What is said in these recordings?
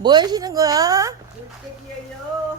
뭐 하시는 거야? 물개비예요.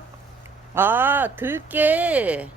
아, 들깨.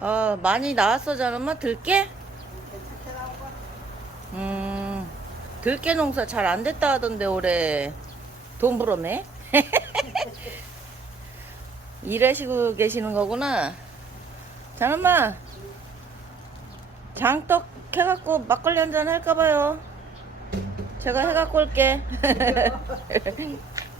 아, 많이 나왔어, 자엄마 들깨? 음, 들깨 농사 잘 안 됐다 하던데, 올해. 돈 벌었네? 일하시고 계시는 거구나. 자엄마 장떡 해갖고 막걸리 한잔 할까봐요. 제가 해갖고 올게.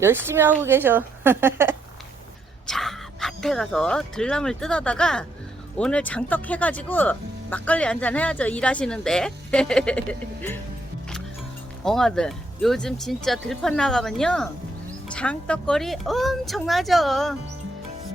열심히 하고 계셔. 자, 밭에 가서 들나물 뜯어다가 오늘 장떡 해가지고 막걸리 한잔 해야죠. 일하시는데. 엉아들, 요즘 진짜 들판 나가면요. 장떡거리 엄청나죠.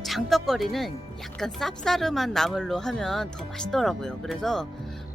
장떡거리는 약간 쌉싸름한 나물로 하면 더 맛있더라고요. 그래서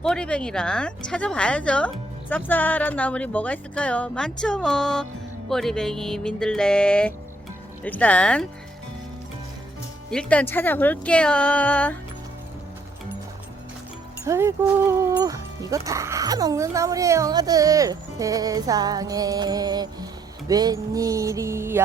꼬리뱅이랑 찾아봐야죠. 쌉쌀한 나물이 뭐가 있을까요? 많죠, 뭐. 꼬리뱅이, 민들레. 일단 일단 찾아볼게요. 아이고 이거 다 먹는 나물이에요, 영아들. 세상에 웬일이야.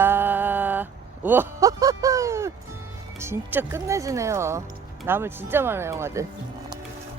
우와 진짜 끝내주네요. 나물 진짜 많아요, 영아들.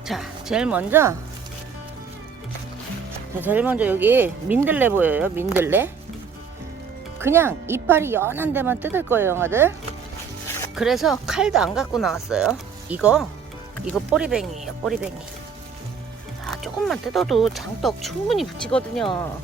자, 제일 먼저 자, 제일 먼저 여기 민들레 보여요, 민들레. 그냥 이파리 연한 데만 뜯을 거예요, 영아들. 그래서 칼도 안 갖고 나왔어요. 이거, 이거 꼬리뱅이에요, 꼬리뱅이. 아, 조금만 뜯어도 장떡 충분히 붙이거든요.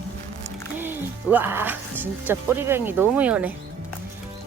와, 진짜 꼬리뱅이 너무 연해.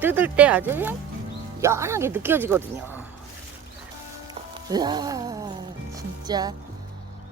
뜯을 때 아주 연하게 느껴지거든요. 이야, 진짜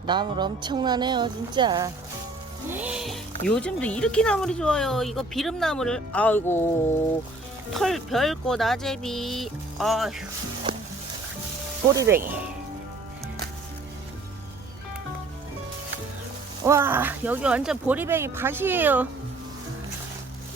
나물 엄청나네요, 진짜. 요즘도 이렇게 나물이 좋아요. 이거 비름나물을. 아이고. 털 별꽃 아제비. 아휴. 보리뱅이. 와 여기 완전 보리뱅이 밭이에요.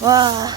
와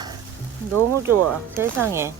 너무 좋아 세상에.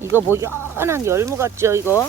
이거 뭐 연한 열무 같죠 이거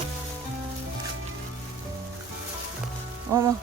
어머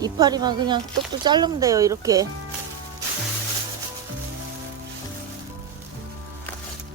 이파리만 그냥 뚝뚝 자르면 돼요 이렇게.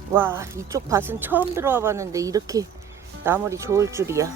와 이쪽 밭은 처음 들어와 봤는데 이렇게 나물이 좋을 줄이야.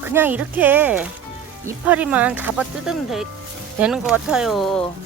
그냥 이렇게 이파리만 잡아 뜯으면 되, 되는 것 같아요.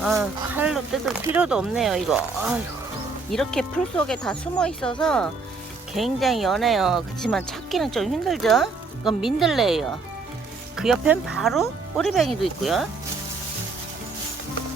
아, 칼로 뜯을 필요도 없네요 이거. 아휴, 이렇게 풀 속에 다 숨어 있어서 굉장히 연해요 그렇지만 찾기는 좀 힘들죠 이건 민들레예요 그 옆엔 바로 꼬리뱅이도 있고요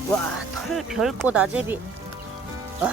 와, 털 별꽃 아제비. 와.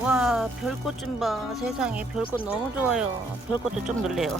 와, 별꽃 좀 봐. 세상에 별꽃 너무 좋아요. 별꽃도 좀 넣을래요.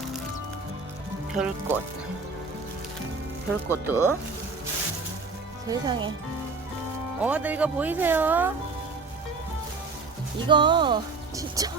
별꽃. 별꽃도. 세상에. 어머들 이거 보이세요? 이거 진짜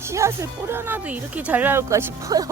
씨앗을 뿌려놔도 이렇게 잘 나올까 싶어요.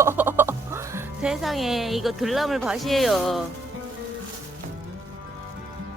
세상에 이거 들나물 밭이에요.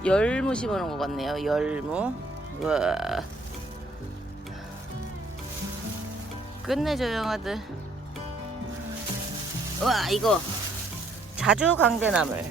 열무 심어놓은 것 같네요. 열무. 와. 끝내줘 영아들. 와 이거 자주 강대나물.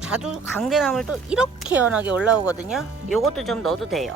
자주 강대나물도 이렇게 연하게 올라오거든요. 요것도 좀 넣어도 돼요.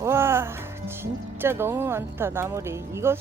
와 진짜 너무 많다 나물이. 이거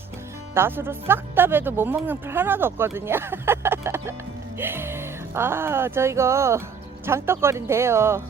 낫으로 싹다 배도 못 먹는 풀 하나도 없거든요. 아, 저 이거 장떡거리인데요.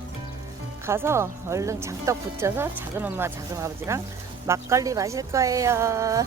가서 얼른 장떡 붙여서 작은 엄마, 작은 아버지랑 막걸리 마실 거예요.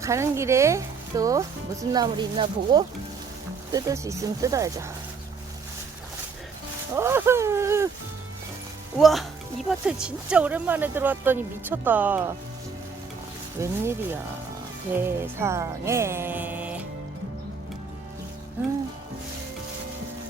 가는 길에 또 무슨 나물이 있나 보고 뜯을 수 있으면 뜯어야죠. 어후. 우와, 이 밭에 진짜 오랜만에 들어왔더니 미쳤다. 웬일이야. 세상에. 음,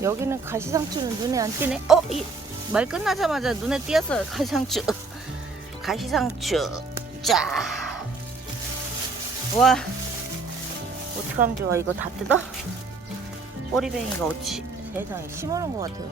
여기는 가시상추는 눈에 안 띄네. 어, 이 말 끝나자마자 눈에 띄었어요. 가시상추. 가시상추. 자. 와. 어떡하면 좋아. 이거 다 뜯어? 꼬리뱅이가 어찌 세상에 심어놓은 것 같아요.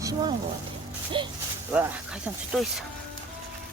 심어놓은 것 같아요. 와, 가시상추 또 있어.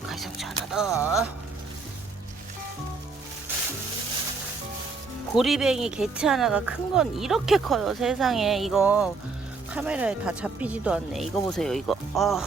가시상추 하나 더. 보리뱅이 개체 하나가 큰 건 이렇게 커요 세상에. 이거 카메라에 다 잡히지도 않네. 이거 보세요 이거. 아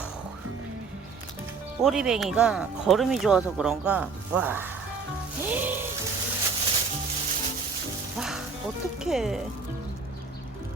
보리뱅이가 걸음이 좋아서 그런가? 와, 와 어떡해.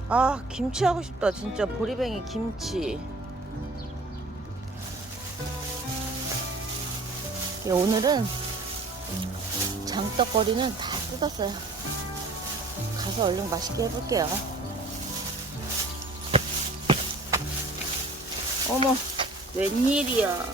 아 김치 하고 싶다 진짜. 보리뱅이 김치 예, 오늘은 장떡거리는 다 뜯었어요. 가서 얼른 맛있게 해볼게요. 어머, 웬일이야.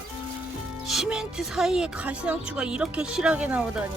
시멘트 사이에 가시상추가 이렇게 실하게 나오다니.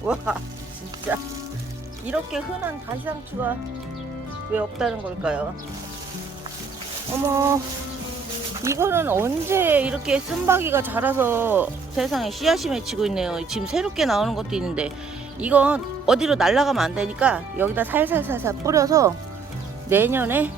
와, 진짜. 이렇게 흔한 가시상추가 왜 없다는 걸까요? 어머, 이거는 언제 이렇게 쓴바귀가 자라서 세상에 씨앗이 맺히고 있네요. 지금 새롭게 나오는 것도 있는데 이건 어디로 날아가면 안 되니까 여기다 살살살살 뿌려서 내년에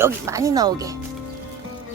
여기 많이 나오게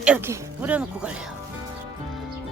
이렇게 뿌려놓고 갈래요.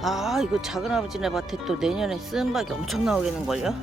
아 이거 작은아버지네 밭에 또 내년에 쓴바귀 엄청 나오겠는걸요?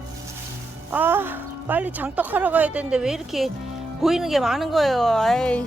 아 빨리 장떡하러 가야 되는데 왜 이렇게 보이는 게 많은 거예요. 아이.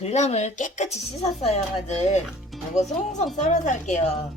들나물 깨끗이 씻었어요, 아들. 이거 송송 썰어서 할게요.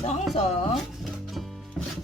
송송.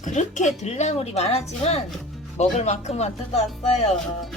그렇게 들나물이 많았지만 먹을 만큼만 뜯어왔어요.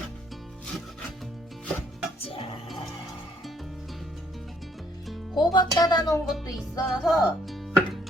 자. 호박 따다 놓은 것도 있어서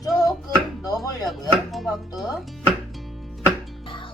조금 넣어보려고요, 호박도.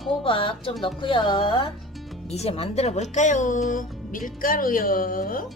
호박 좀 넣고요. 이제 만들어 볼까요? 밀가루요.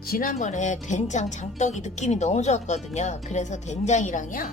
지난번에 된장 장떡이 느낌이 너무 좋았거든요. 그래서 된장이랑요.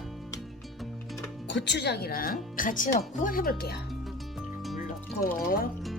고추장이랑 같이 넣고 해볼게요. 물 넣고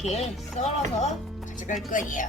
좋게 썰어서 가져갈 거예요.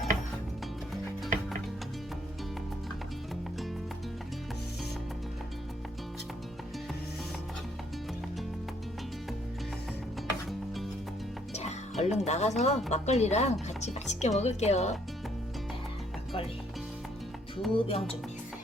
자, 얼른 나가서 막걸리랑 같이 맛있게 먹을게요. 자, 막걸리 두 병 준비했어요.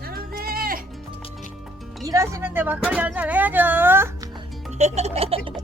나는데 일하시는데 막걸리 한 잔 해야죠.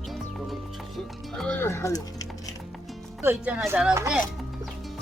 그거 있잖아, 잘하네.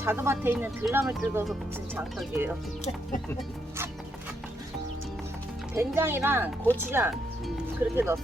자두밭에 있는 들나물 뜯어서 무친 장떡이에요. 된장이랑 고추장 그렇게 넣었어.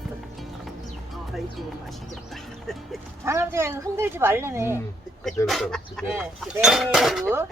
아이고 맛있겠다. 장아버지가 이거 흔들지 말래네. 음, 그대로 따라 그대로 네, 그대로.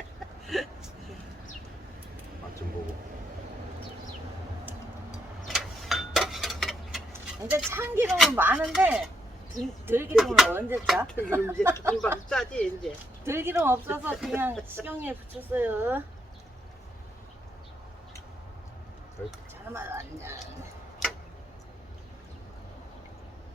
맛좀 보고 이제 참기름은 많은데 들, 들기름은 언제 짜? 지금 이제 금방 짜지 이제. 들기름 없어서 그냥 식용유에 붙였어요. 잠깐만 완전.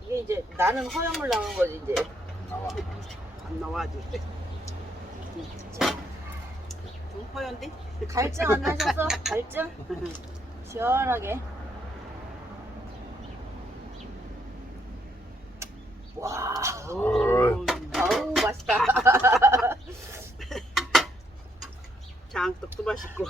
이게 이제 나는 허용물 나오는 거지 이제. 나와 안 나와지. 좀 허연데? 갈증 안 나셨어? 갈증? 시원하게. 와, 오, 아우 맛있다. 장떡도 맛있고.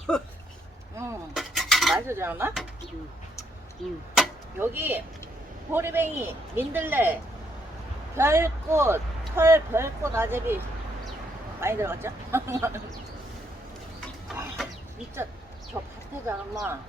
음, 맛있지 않아? 음, 음. 여기 보리뱅이, 민들레, 별꽃, 털, 별꽃 아제비 많이 들어갔죠? 아, 진짜 저 밭에 자엄마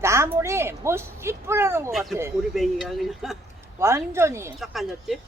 나물이 뭐 씨뿌려는 것 같아. 보리뱅이가 그냥 완전히 쫙 깔렸지?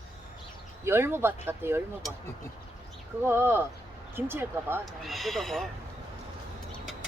열무밭 같아 열무밭. 그거 김치 할까봐 잠깐만 뜯어서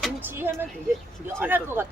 김치 하면 되게 김치 연할 할것 같아.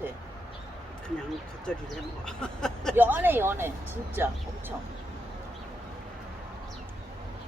그냥 겉절이를 해 먹어. 연해 연해 진짜 엄청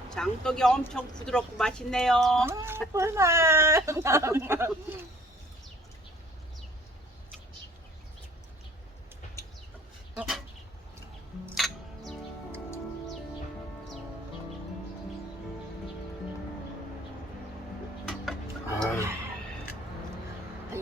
장떡이 엄청 부드럽고 맛있네요. 아, 꿀맛.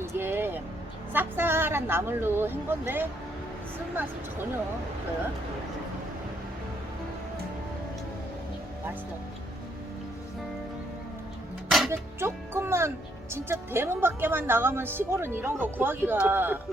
이게 쌉쌀한 나물로 한 건데 쓴맛이 전혀 없어요. 맛있어. 근데 조금만 진짜 대문 밖에만 나가면 시골은 이런 거 구하기가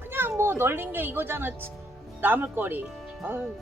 그냥 뭐 널린 게 이거잖아. 치- 나물거리. 아유,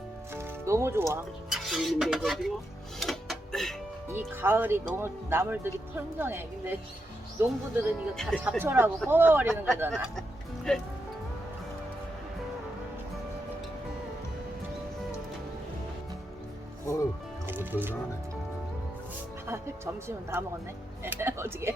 너무 좋아. 재밌는 게 이거지 뭐. 이 가을이 너무 나물들이 풍성해. 근데 농부들은 이거 다 잡초라고 뽑아버리는 거잖아. 어휴, 또 일어나네. 아, 점심은 다 먹었네. 어떻게?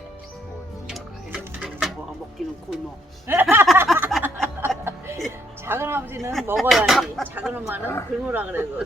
뭐, 뭐 먹기는 굶어. 작은 아버지는 먹어야지. 작은 엄마는 굶으라 그래도.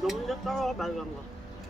너무 좋다 말간 거.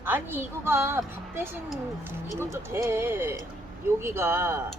아니 이거가 밥 대신 이것도 돼. 여기가.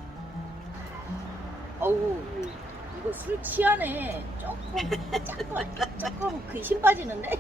어우 음. 이거 술 취하네. 조금 조금 조금 그힘 빠지는데.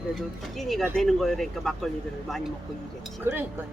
그래도 끼니가 되는 거예요. 그러니까 막걸리들을 많이 먹고 이랬지. 그러니까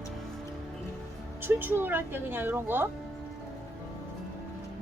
출출할 때 그냥 이런 거.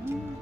음.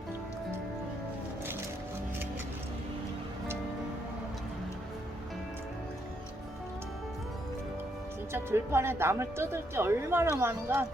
진짜 들판에 나물 뜯을 게 얼마나 많은가.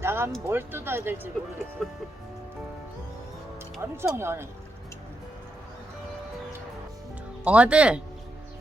나가면 뭘 뜯어야 될지 모르겠어. 엄청 연해. 엉아들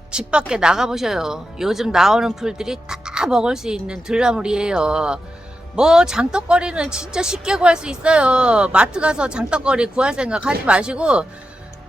집 밖에 나가보셔요. 요즘 나오는 풀들이 다 먹을 수 있는 들나물이에요. 뭐 장떡거리는 진짜 쉽게 구할 수 있어요. 마트 가서 장떡거리 구할 생각 하지 마시고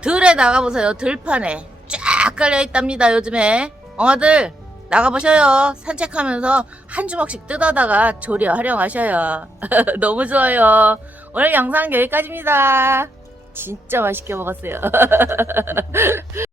들에 나가보세요. 들판에 쫙 깔려 있답니다. 요즘에 엉아들 나가보셔요. 산책하면서 한 주먹씩 뜯어다가 조리 활용하셔요. 너무 좋아요. 오늘 영상 여기까지입니다. 진짜 맛있게 먹었어요.